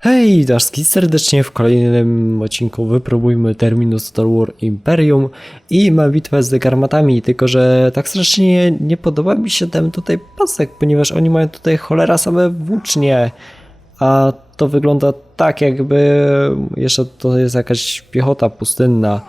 Hej, Daszki, serdecznie w kolejnym odcinku wypróbujmy terminus Star War Imperium i ma bitwę z dekarmatami, tylko że tak strasznie nie podoba mi się ten tutaj pasek, ponieważ oni mają tutaj cholera same włócznie, a to wygląda tak jakby jeszcze to jest jakaś piechota pustynna,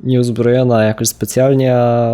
nieuzbrojona jakoś specjalnie, a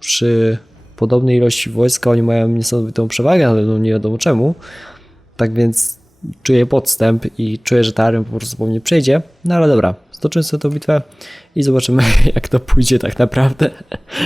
przy podobnej ilości wojska oni mają niesamowitą przewagę, ale no nie wiadomo czemu. Tak więc czuję podstęp i czuję, że ta armia po prostu po mnie przejdzie. No ale dobra, stoczymy sobie tę bitwę i zobaczymy jak to pójdzie tak naprawdę.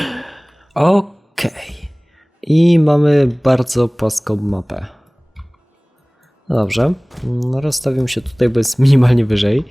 Okej. I mamy bardzo płaską mapę. No dobrze, no rozstawiam się tutaj, bo jest minimalnie wyżej.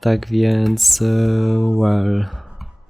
Tak więc, e, well,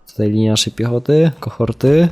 tutaj linia naszej piechoty, kohorty.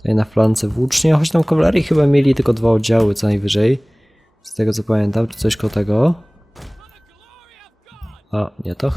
Tutaj na flance włócznie, choć tam kawalerii chyba mieli tylko dwa oddziały co najwyżej. Z tego co pamiętam, czy coś koło tego. A, nie to.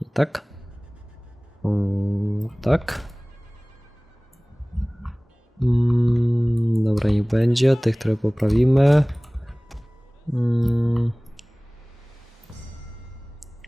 Nie tak. Mm, tak. Mm, dobra, niech będzie. Tych, które poprawimy. Mm.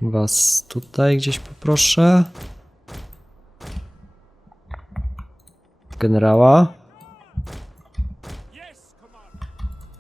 Was tutaj gdzieś poproszę. Generała.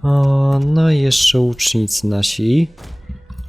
O, no i jeszcze łucznicy nasi.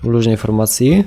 Luźnej formacji.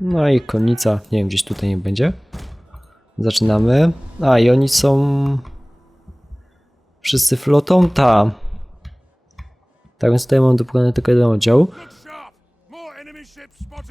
No i konica, nie wiem, gdzieś tutaj nie będzie. Zaczynamy. A, i oni są... Wszyscy flotą? Ta. Tak więc tutaj mam do pokonania tylko jeden oddział.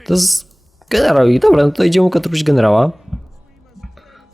To jest generał i dobra, no to idziemy ukatrupić generała.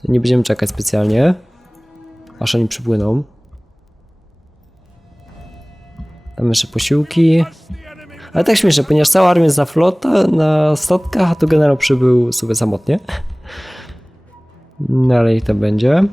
To nie będziemy czekać specjalnie. Aż oni przypłyną. Tam jeszcze posiłki. Ale tak śmieszne, ponieważ cała armia jest na flota, na statkach, a tu generał przybył sobie samotnie. No ale ich to będzie.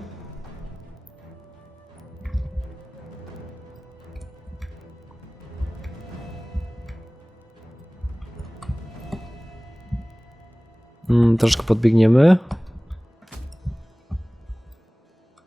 Mm, troszkę podbiegniemy.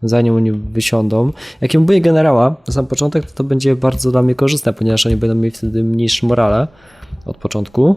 Zanim oni wysiądą. Jak ja generała na sam początek, to to będzie bardzo dla mnie korzystne, ponieważ oni będą mieli wtedy mniejszy morale od początku.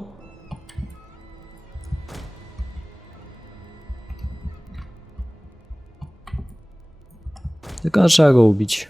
Tylko trzeba go ubić.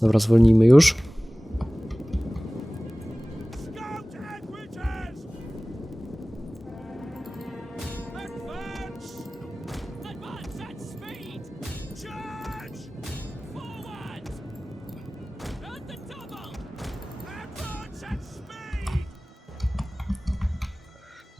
Dobra, zwolnijmy już.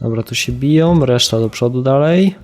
Dobra, tu się biją, reszta do przodu dalej.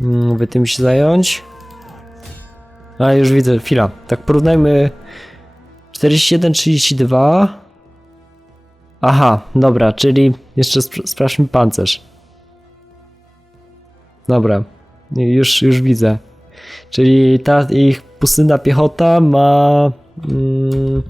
Mm, Wy tym się zająć. A już widzę, chwila. Tak porównajmy 41-32. Aha, dobra, czyli jeszcze sp sprawdźmy pancerz. Dobra, już, już widzę. Czyli ta ich pustynna piechota ma... Mm,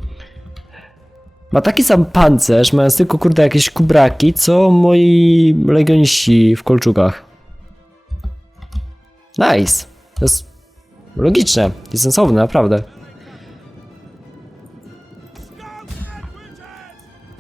ma taki sam pancerz, mając tylko kurde jakieś kubraki, co moi legioniści w kolczugach. Nice. To jest logiczne i sensowne, naprawdę.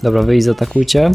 Dobra, wy zaatakujcie.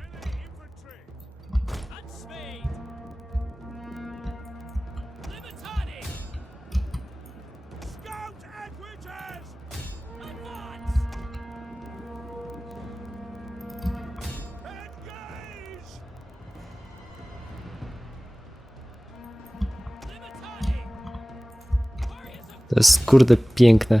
To jest kurde piękne.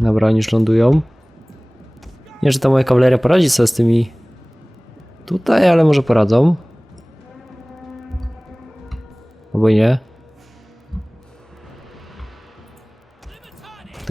Dobra, oni już lądują. Nie, że ta moja kawaleria poradzi sobie z tymi tutaj, ale może poradzą. Albo nie.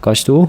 Aś tu.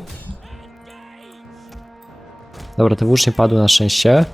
Dobra, te włócznie padły na szczęście.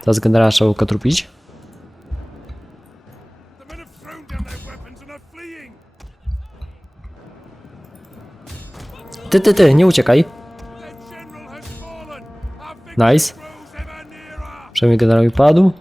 Teraz generała trzeba ukatrupić. Ty, ty, ty, nie uciekaj. Nice. Przynajmniej generał mi padł.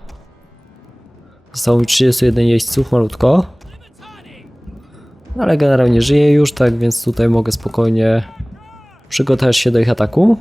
Zostało mi 31 jeźdźców, malutko. No, ale generał nie żyje już, tak więc tutaj mogę spokojnie przygotować się do ich ataku.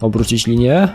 Obrócić linię.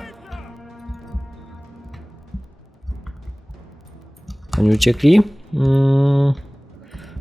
Oni uciekli. Mm.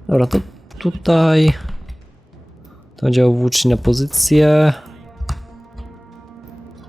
Dobra, to tutaj... To dział włóczni na pozycję.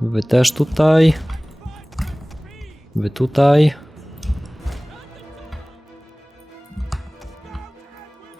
Wy też tutaj. Wy tutaj.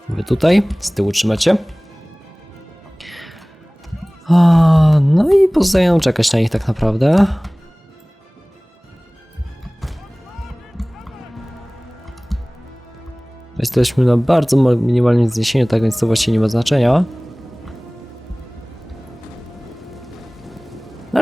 Wy tutaj. Z tyłu trzymacie. A, no i pozostaje nam czekać na nich tak naprawdę. Jesteśmy na bardzo ma- minimalnym zniesieniu, tak więc to właściwie nie ma znaczenia.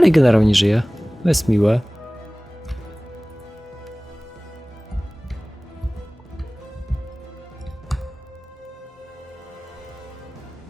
No ale i generał nie żyje. To jest miłe.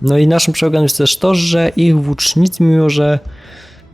No i naszym przewagą jest też to, że ich włócznicy, mimo że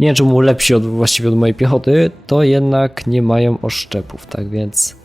nie wiem czemu lepsi od, właściwie od mojej piechoty, to jednak nie mają oszczepów, tak więc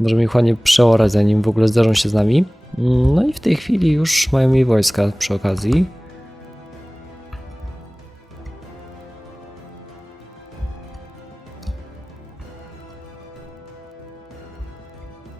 możemy ich ładnie przeorać zanim w ogóle zdarzą się z nami. No i w tej chwili już mają jej wojska przy okazji.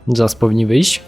Zaraz powinni wyjść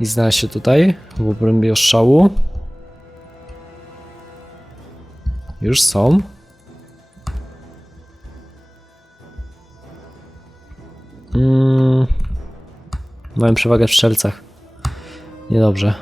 i znaleźć się tutaj w obrębie ostrzału. Już są. Mm. Mają przewagę w strzelcach. Niedobrze.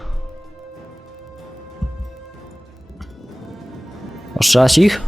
Ostrzelać ich?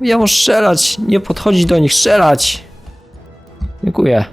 Ja muszę strzelać! Nie podchodzić do nich, strzelać! Dziękuję.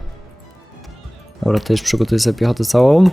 Dobra, to już przygotuję sobie piechotę całą.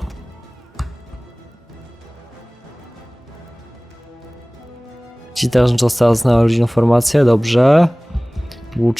Ci też została znaleźć informację, dobrze.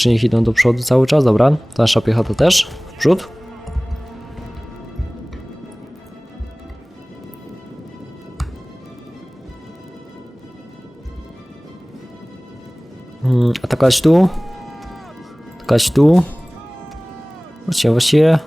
Niech idą do przodu cały czas, dobra. To nasza piechota też, w przód. Hmm, atakować tu. Atakować tu. Właściwie, właściwie...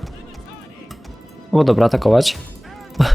O dobra, atakować.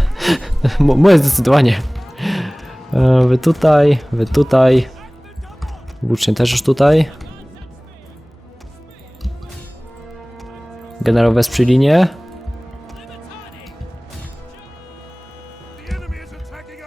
Mo- Moje zdecydowanie. E, Wy tutaj, wy tutaj. Włócznie też już tutaj. Generał wesprze linię.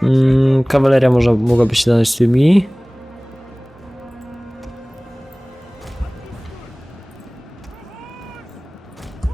Mm, kawaleria może, mogłaby się zanąć z tymi.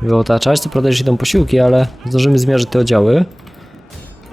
Wyotaczać, co prawda już idą posiłki, ale zdążymy zmierzyć te oddziały.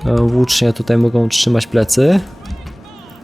E, Włócznie tutaj mogą trzymać plecy.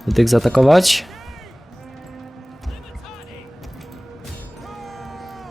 I tych zaatakować.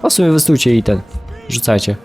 O w sumie wystójcie i ten. Rzucajcie.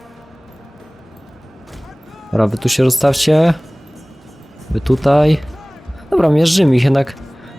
Dobra, wy tu się rozstawcie. Wy tutaj. Dobra, mierzymy ich, jednak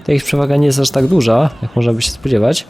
ta ich przewaga nie jest aż tak duża, jak można by się spodziewać.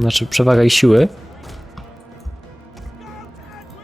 Znaczy przewaga ich siły.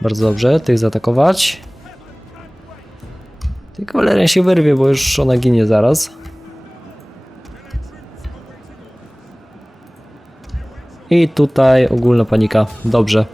Bardzo dobrze, tych zaatakować. Tej kawaleria się wyrwie, bo już ona ginie zaraz. I tutaj ogólna panika. Dobrze.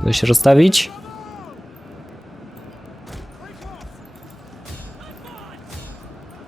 Chcę się rozstawić.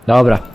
Dobra.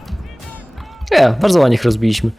Nie, bardzo ładnie ich rozbiliśmy.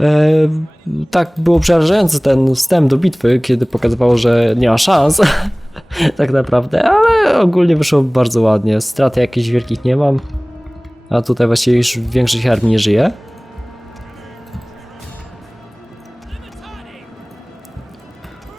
E, tak było przerażający ten wstęp do bitwy, kiedy pokazywało, że nie ma szans. tak naprawdę, ale ogólnie wyszło bardzo ładnie. Straty jakichś wielkich nie mam. A tutaj właściwie już większość armii nie żyje.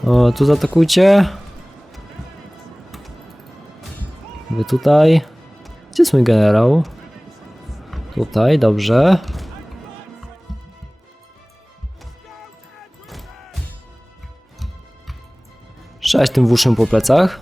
O, tu zaatakujcie. Wy tutaj. Gdzie jest mój generał? Tutaj, dobrze. Sześć tym włócznym po plecach.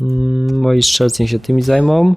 Mm, moi strzelcy się tymi zajmą.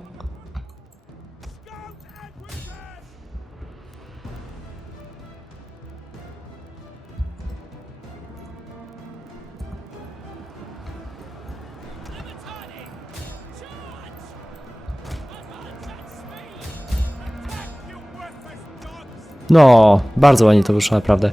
No, bardzo ładnie to wyszło, naprawdę.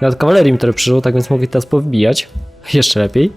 Nawet kawalerii mi trochę przyszło, tak więc mogli teraz powbijać. Jeszcze lepiej.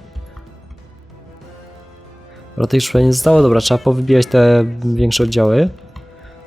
To już nie zostało. Dobra, trzeba powybijać te większe oddziały.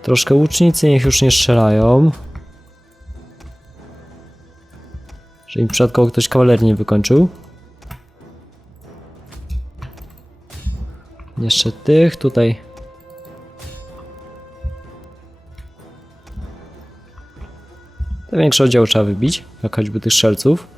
Troszkę łucznicy, niech już nie strzelają. Mi przypadkowo ktoś kawalerii nie wykończył. Jeszcze tych tutaj. Te większe oddziały trzeba wybić, jak choćby tych strzelców.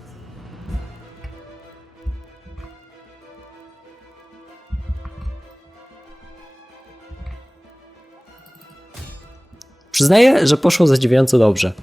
Przyznaję, że poszło zadziwiająco dobrze.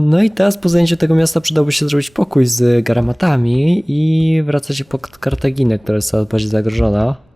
No i teraz po zajęciu tego miasta przydałby się zrobić pokój z garamatami i wracać pod Kartaginę, która jest coraz bardziej zagrożona.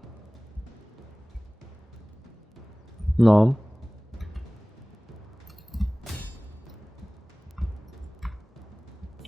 No.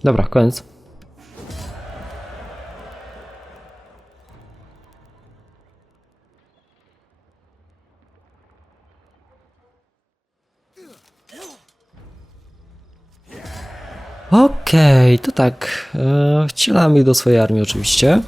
Dobra, koniec. Okej, to tak. E, wcielam ich do swojej armii oczywiście.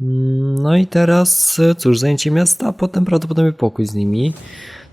Mm, No i teraz, e, cóż, zajęcie miasta, a potem prawdopodobnie pokój z nimi.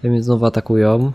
Mnie znowu atakują.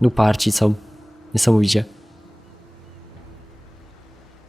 Uparci są. Niesamowicie.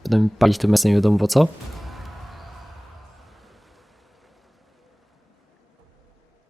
Będą mi palić to miasto nie wiadomo po co.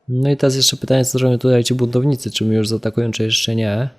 No i teraz jeszcze pytanie, co zrobią tutaj ci buntownicy, czy mnie już zaatakują, czy jeszcze nie.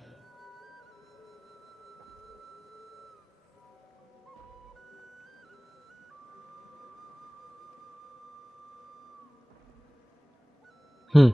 Hmm.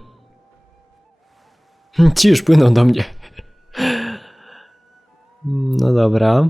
Hmm, Ci już płyną do mnie. No dobra.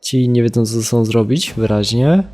Ci nie wiedzą, co sobą zrobić, wyraźnie.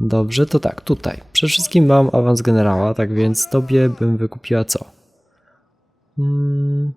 Dobrze, to tak, tutaj. Przede wszystkim mam awans generała, tak więc tobie bym wykupiła co? Hmm.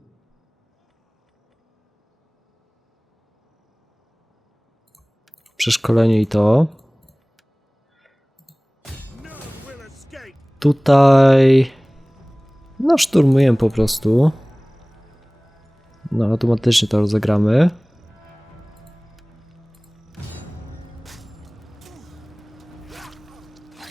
Przeszkolenie i to. Tutaj. No, szturmuję po prostu. No, automatycznie to rozegramy.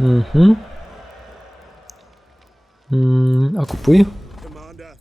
Mhm. Mm, for battle.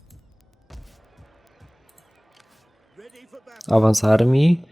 Awans armii.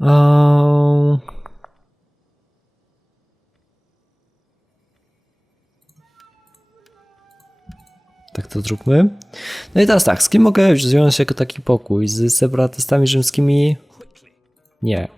Eee, to zróbmy. No i teraz tak, z kim mogę wziąć jako taki pokój? Z separatystami rzymskimi? Nie.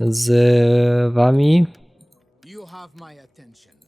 Z wami?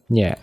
Nie.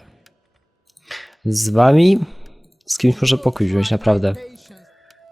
Z wami? Z kimś może pokój wziąć, naprawdę.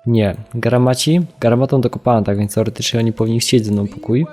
Nie. Garamaci? Garamatą dokopałem, tak więc teoretycznie oni powinni chcieć ze mną pokój.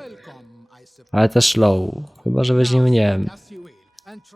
Ale też low. Chyba, że weźmiemy, nie wiem,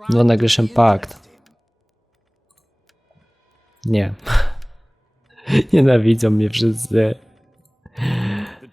No be Pact. Nie. Nienawidzą mnie wszyscy.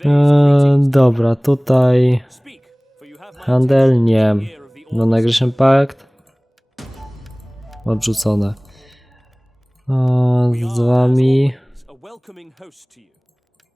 Eee, dobra, tutaj handel, nie. No Nagration Pact. Odrzucone. Eee, z wami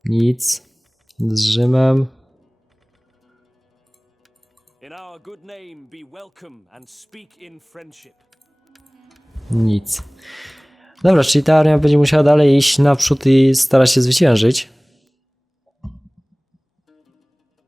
nic. Z Rzymem nic. Dobra, czyli ta armia będzie musiała dalej iść naprzód i starać się zwyciężyć.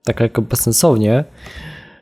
Tak lekko bezsensownie.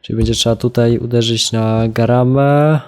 Czyli będzie trzeba tutaj uderzyć na Garamę,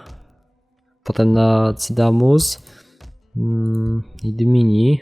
potem na Cidamus mm, i Dymini.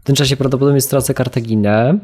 W tym czasie prawdopodobnie stracę Kartaginę.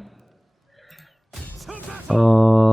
O,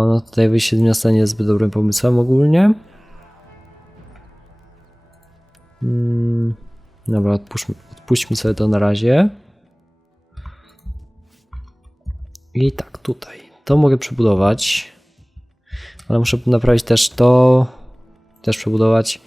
no tutaj wyjście z miasta nie jest zbyt dobrym pomysłem ogólnie. Mm, dobra, odpuśćmy, odpuśćmy sobie to na razie. I tak, tutaj. To mogę przebudować. Ale muszę naprawić też to. Też przebudować.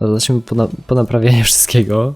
Dobra, Zacznijmy po, na, po naprawianiu wszystkiego.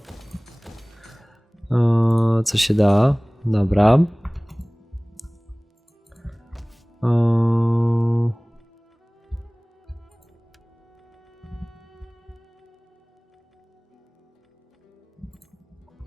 E, co się da? Dobra. E,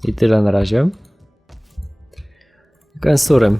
I tyle na razie. Turem.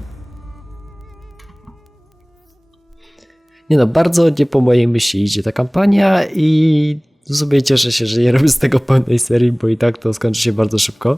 Nie no, bardzo nie po mojej myśli idzie ta kampania i sobie cieszę się, że nie robię z tego pełnej serii, bo i tak to skończy się bardzo szybko.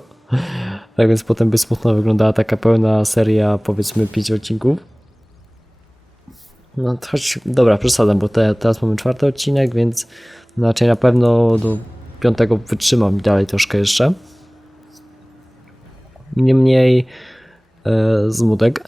Tak więc potem by smutno wyglądała taka pełna seria, powiedzmy 5 odcinków. No choć, dobra, przesadzam, bo te, teraz mamy czwarty odcinek, więc raczej na pewno do piątego wytrzymam dalej troszkę jeszcze. Niemniej e, zmutek.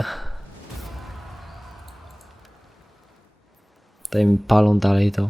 Tutaj mi palą dalej to.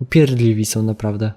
Upierdliwi są naprawdę.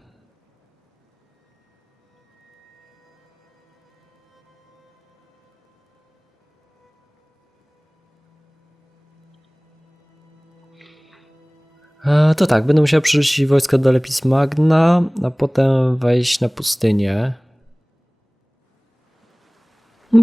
E, To tak, będę musiał przerzucić wojska do Lepis Magna, a potem wejść na pustynię.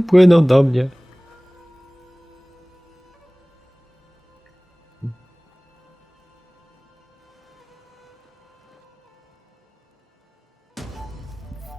Płyną do mnie.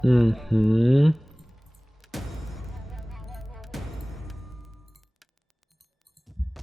Mhm.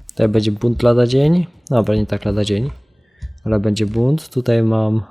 Tutaj będzie bunt lada dzień. Dobra, nie tak lada dzień. Ale będzie bunt. Tutaj mam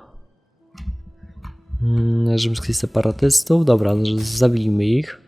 mm, rzymskich separatystów. Dobra, z- zabijmy ich.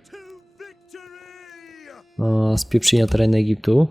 O, spieprzyli na tereny Egiptu.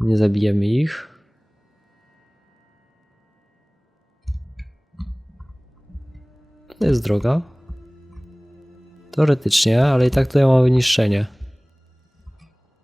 Nie zabijemy ich. To jest droga. Teoretycznie, ale i tak tutaj mamy wyniszczenie.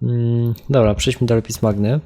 Mm, dobra, przejdźmy do Lepis Magny.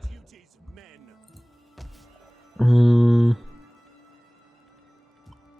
Mm,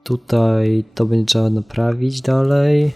tutaj to będzie trzeba naprawić dalej.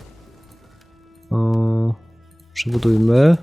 O, przebudujmy.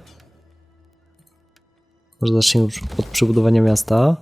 Może zacznijmy od przebudowania miasta.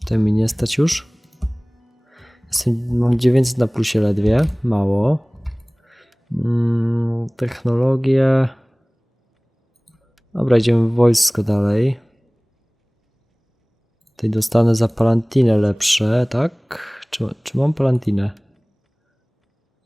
Tutaj mi nie stać już. Jestem, mam 900 na plusie ledwie, mało. Mm, technologie. Dobra, idziemy w wojsko dalej. Tutaj dostanę za palantinę lepsze, tak? Czy, czy mam palantinę?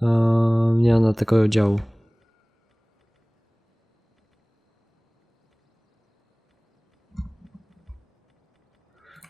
Eee, nie na tego działu.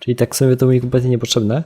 Czyli tak sobie to mi kompletnie niepotrzebne.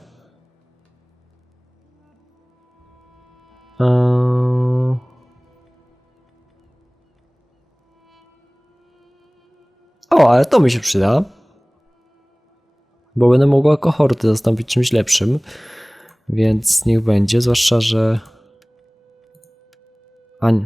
Eee... O, ale to mi się przyda. Bo będę mogła kohorty zastąpić czymś lepszym. Więc niech będzie, zwłaszcza, że... A, nie.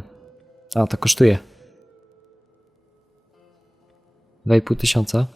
A to kosztuje. 2,5 tysiąca.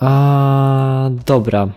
A, dobra.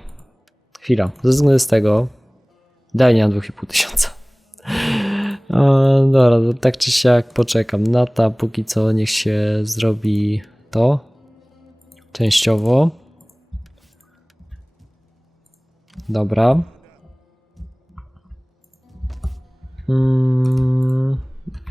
Chwila. Względu z tego. Daj nie mam 2,5 tysiąca. A, dobra, to tak czy siak poczekam na ta, póki co niech się zrobi to. Częściowo. Dobra. Mm,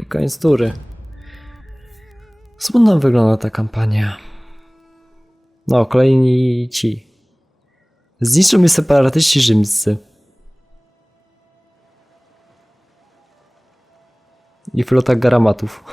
I koniec tury. Smutno wygląda ta kampania. No, kolejni ci. Zniszczą mnie separatyści rzymscy. I flota garamatów.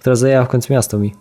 Która zajęła w końcu miasto mi.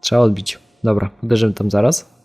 Trzeba odbić. Dobra, uderzymy tam zaraz.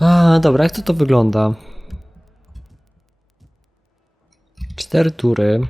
A, dobra, jak to to wygląda? Cztery tury.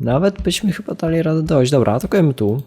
Nawet byśmy chyba dali radę dojść. Dobra, atakujemy tu.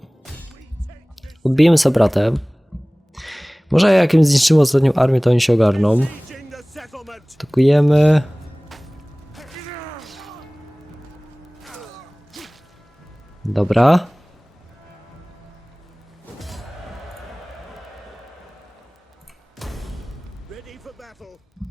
Odbijemy Sabratę. Może jak im zniszczymy ostatnią armię, to oni się ogarną. Atakujemy. Dobra.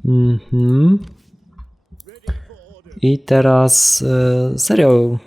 Mhm. I teraz e, serial.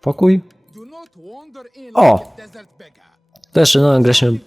Pokój? O! jeszcze no, gra się.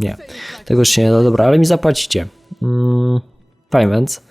Nie, tego się nie da. Dobra, ale mi zapłacicie. Mm, payments.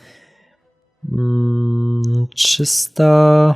Mm, 300.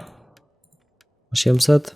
800.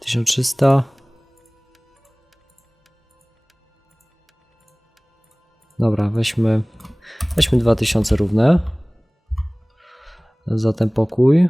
1300. Dobra, weźmy. Weźmy 2000 równe. Za ten pokój.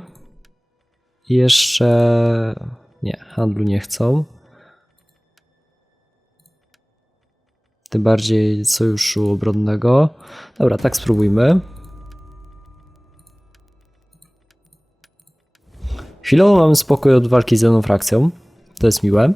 I jeszcze. Nie, handlu nie chcą. Tym bardziej sojuszu obronnego. Dobra, tak spróbujmy. Chwilowo mamy spokój od walki z jedną frakcją. To jest miłe.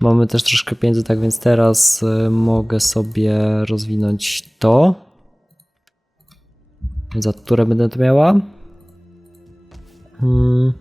Mamy też troszkę pieniędzy, tak więc teraz y, mogę sobie rozwinąć to. Za które będę to miała. Hmm.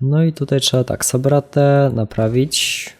No i tutaj trzeba tak, sabratę naprawić.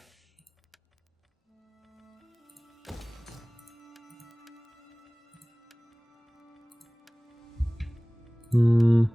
Mm.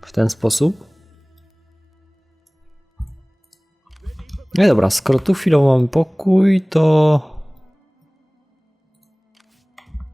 W ten sposób. No i dobra, skoro tu chwilą mamy pokój, to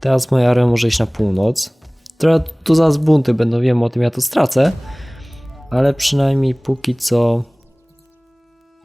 teraz moja armia może iść na północ. Trochę tu zaraz bunty będą, wiem o tym, ja to stracę, ale przynajmniej póki co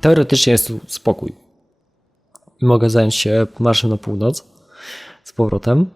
teoretycznie jest tu spokój. I mogę zająć się marszem na północ z powrotem.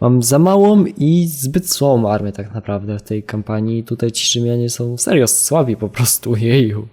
Mam za małą i zbyt słabą armię tak naprawdę w tej kampanii. Tutaj ci Rzymianie są serio słabi po prostu, jeju.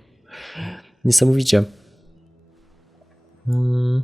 Niesamowicie. Hmm.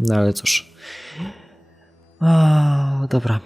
No ale cóż. A, dobra.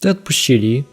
To odpuścili.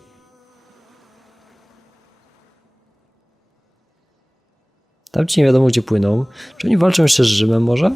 Tam ci nie wiadomo gdzie płyną. Czy oni walczą jeszcze z Rzymem może?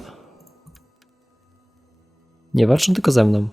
Nie, walczą tylko ze mną.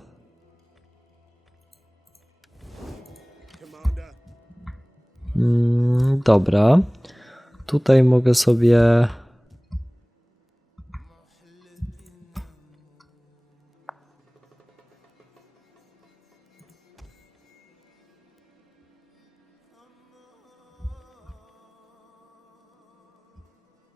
Dobra. Tutaj mogę sobie.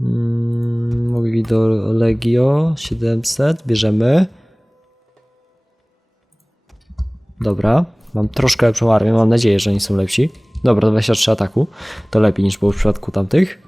Mm, mogę iść do Legio 700, bierzemy. Dobra, mam troszkę lepszą armię, mam nadzieję, że oni są lepsi. Dobra, 23 ataku, to lepiej niż było w przypadku tamtych.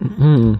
Mhm.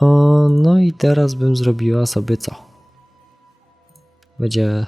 O, no i teraz bym zrobiła sobie co? Będzie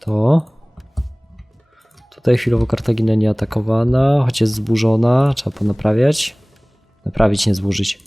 to. Tutaj chwilowo Kartagina nie atakowana, choć jest zburzona, trzeba ponaprawiać. Naprawić, nie zburzyć.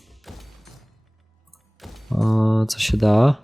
O, co się da?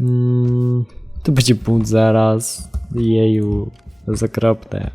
Mm, tu będzie bunt zaraz. Jeju, to jest okropne.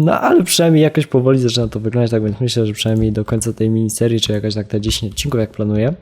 No ale przynajmniej jakoś powoli zaczyna to wyglądać, tak więc myślę, że przynajmniej do końca tej miniserii, czy jakoś tak te 10 odcinków jak planuję,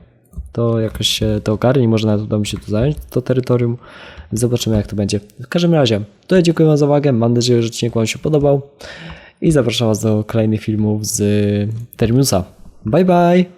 to jakoś się to ogarnie może nawet uda mi się to zająć, to terytorium. Zobaczymy jak to będzie. W każdym razie, to ja dziękuję za uwagę, mam nadzieję, że odcinek Wam się podobał i zapraszam Was do kolejnych filmów z Terminusa. Bye bye!